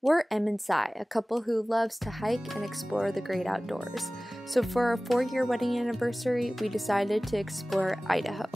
We're Em and Si, a couple who loves to hike and explore the great outdoors. So for our four year wedding anniversary, we decided to explore Idaho.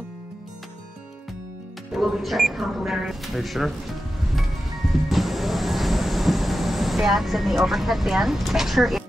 We'll be checking complimentary. Are you sure? Bags in the overhead bin. Make sure it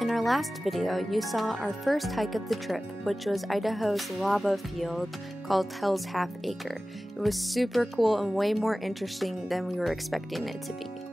In our last video, you saw our first hike of the trip, which was Idaho's lava field called Hell's Half Acre. It was super cool and way more interesting than we were expecting it to be.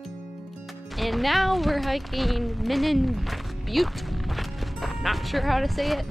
And now we're hiking Menan Butte. Not sure how to say it.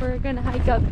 We're gonna hike up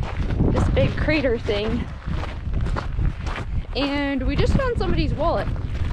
this big crater thing. And we just found somebody's wallet.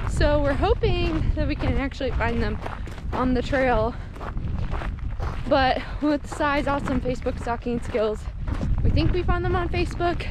So we're hoping that we can actually find them on the trail. But with Si's awesome Facebook stalking skills, we think we found them on Facebook.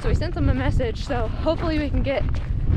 So we sent them a message. So hopefully we can get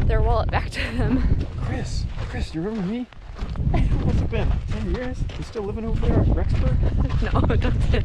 their wallet back to them. Chris, Chris, do you remember me? What's it been? 10 years? You still living over there at Rexburg? no, don't it.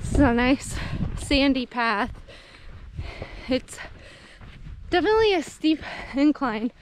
This is a nice sandy path. It's definitely a steep incline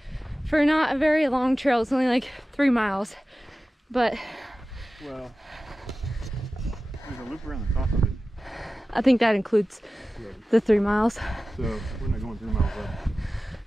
for not a very long trail. It's only like three miles, but Well, there's a loop around the top of it. I think that includes the three miles. So we're not going three miles up.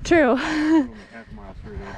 True, half a mile straight up.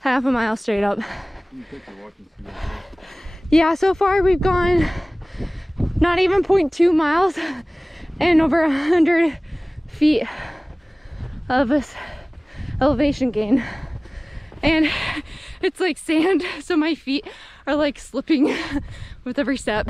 half a mile straight up. You can take your watch and see that. Yeah, so far we've gone not even 0.2 miles and over 100 feet of this elevation gain. And it's like sand, so my feet are like slipping with every step.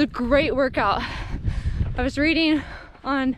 It's a great workout. I was reading on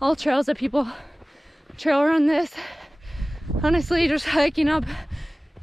AllTrails that people trail run this. Honestly, just hiking up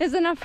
is enough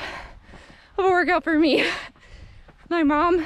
of a workout for me. My mom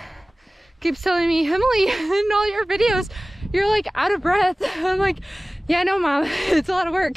keeps telling me, Emily, in all your videos, you're like out of breath. I'm like, yeah, no, mom, it's a lot of work.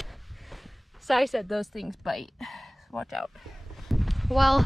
So I said those things bite. Watch out. Well,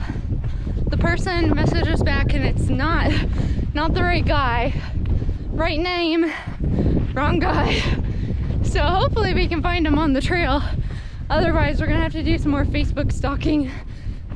the person messages back and it's not not the right guy. Right name, wrong guy. So hopefully we can find him on the trail. Otherwise, we're gonna have to do some more Facebook stalking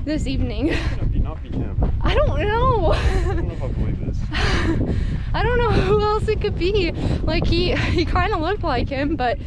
this evening. Not be him. I don't know. I don't know if I believe this. I don't know who else it could be. Like he he kind of looked like him, but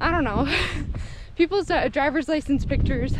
I don't know. People's uh, driver's license pictures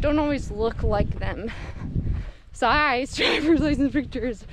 don't always look like them. Si's driver's license pictures.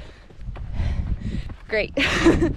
Great. Come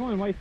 on, wife.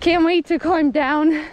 Can't wait to climb down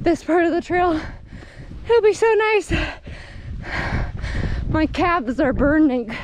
this part of the trail. It'll be so nice. My calves are burning.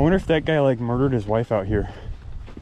I wonder if that guy like murdered his wife out here.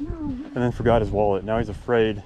And then forgot his wallet. Now he's afraid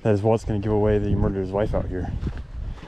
that his wallet's gonna give away that he murdered his wife out here.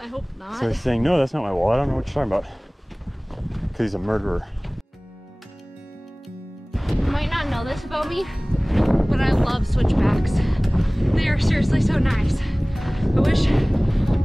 I hope not. So he's saying, no, that's not my wallet. I don't know what you're talking about. Because he's a murderer. You might not know this about me, but I love switchbacks. They are seriously so nice. I wish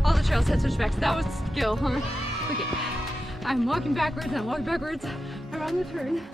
all the trails had switchbacks. That was skill, huh? Look at I'm walking backwards, I'm walking backwards around the turn.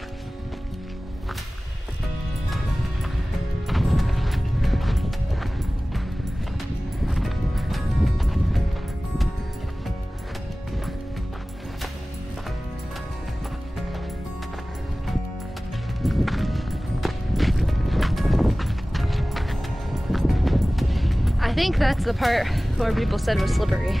I think that's the part where people said was slippery.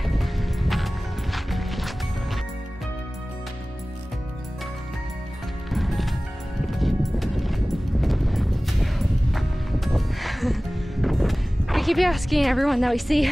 we keep asking everyone that we see,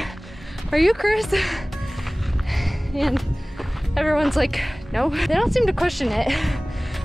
are you Chris? And everyone's like, no. They don't seem to question it.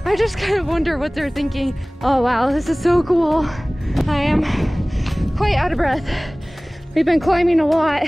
I just kind of wonder what they're thinking. Oh wow, this is so cool. I am quite out of breath. We've been climbing a lot.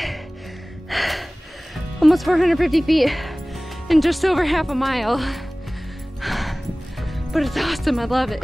Almost 450 feet in just over half a mile. But it's awesome, I love it.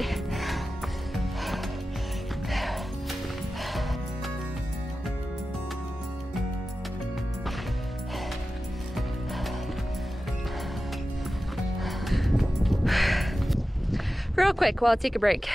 Real quick while I take a break.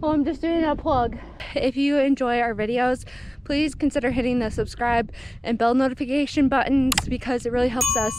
Well, I'm just doing a plug. If you enjoy our videos, please consider hitting the subscribe and bell notification buttons because it really helps us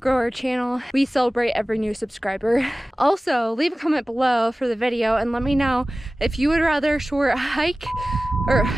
grow our channel. We celebrate every new subscriber. Also, leave a comment below for the video and let me know if you would rather short hike or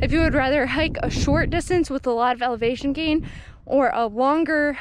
if you would rather hike a short distance with a lot of elevation gain or a longer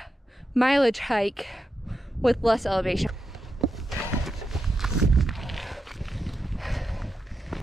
mileage hike with less elevation.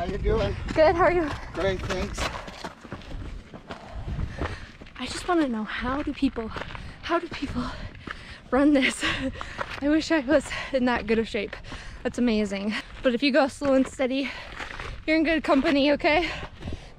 You doing? Good, how are you? Great, thanks. I just want to know how do people, how do people run this? I wish I was in that good of shape. That's amazing. But if you go slow and steady, you're in good company, okay?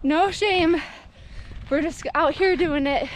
No shame. We're just out here doing it,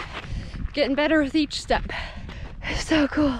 getting better with each step. So cool.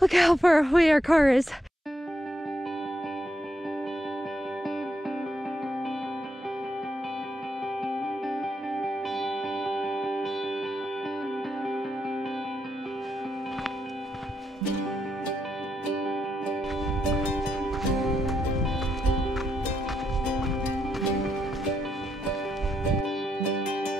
Look how far away our car is.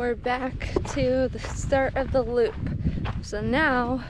We're back to the start of the loop. So now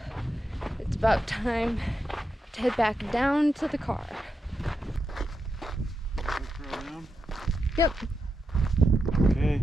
it's about time to head back down to the car. Yep. Okay.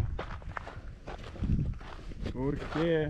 Porque.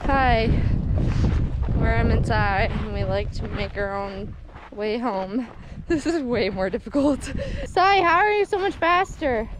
Hi. Where I'm inside and we like to make our own way home. This is way more difficult. Si, how are you so much faster?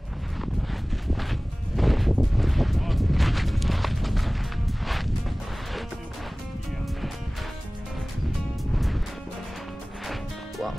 Whoa.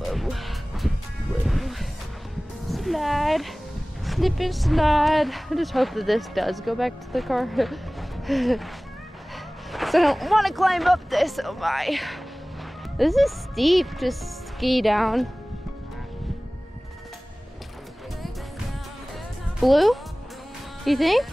Whoa. Slide. Slip and slide. I just hope that this does go back to the car. so I don't want to climb up this. Oh my. This is steep to ski down. Blue? You think?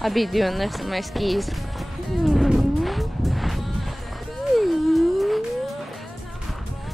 I'd be doing this in my skis.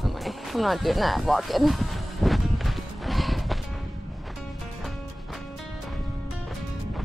Oh I'm not doing that walking.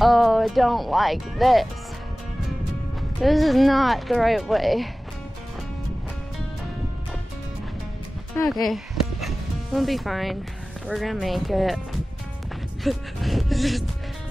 Oh, I don't like this. This is not the right way. Okay, we'll be fine. We're gonna make it. it's just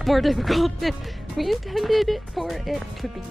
more difficult than we intended for it to be.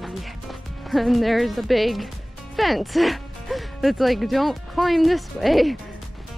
And there's a big fence that's like, don't climb this way.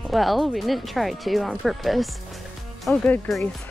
Well, we didn't try to on purpose. Oh, good grief.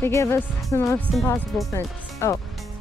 They gave us the most impossible fence. Oh,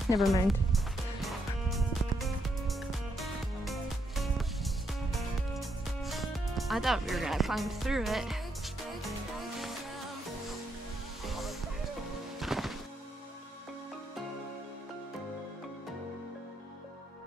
never mind. I thought we were gonna climb through it.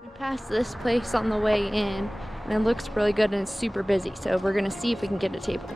We passed this place on the way in and it looks really good and it's super busy. So we're gonna see if we can get a table.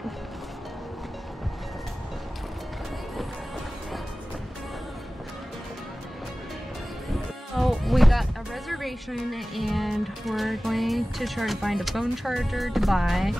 A reservation and we're going to try to find a phone charger to buy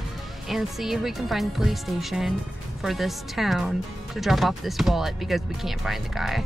and see if we can find the police station for this town to drop off this wallet because we can't find the guy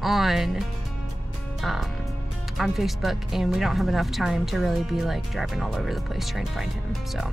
on um, on Facebook and we don't have enough time to really be like driving all over the place trying to find him. So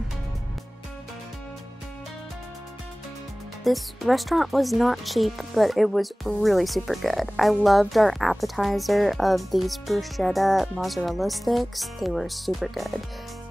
This restaurant was not cheap, but it was really super good. I loved our appetizer of these bruschetta mozzarella sticks. They were super good.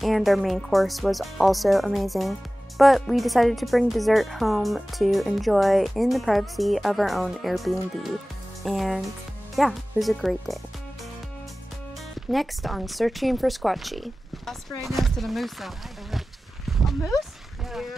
And our main course was also amazing. But we decided to bring dessert home to enjoy in the privacy of our own Airbnb. And yeah, it was a great day. Next on Searching for Squatchy. Osprey nest and a moose out. a moose?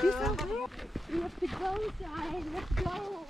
Yeah. We have to go, guys. Let's go.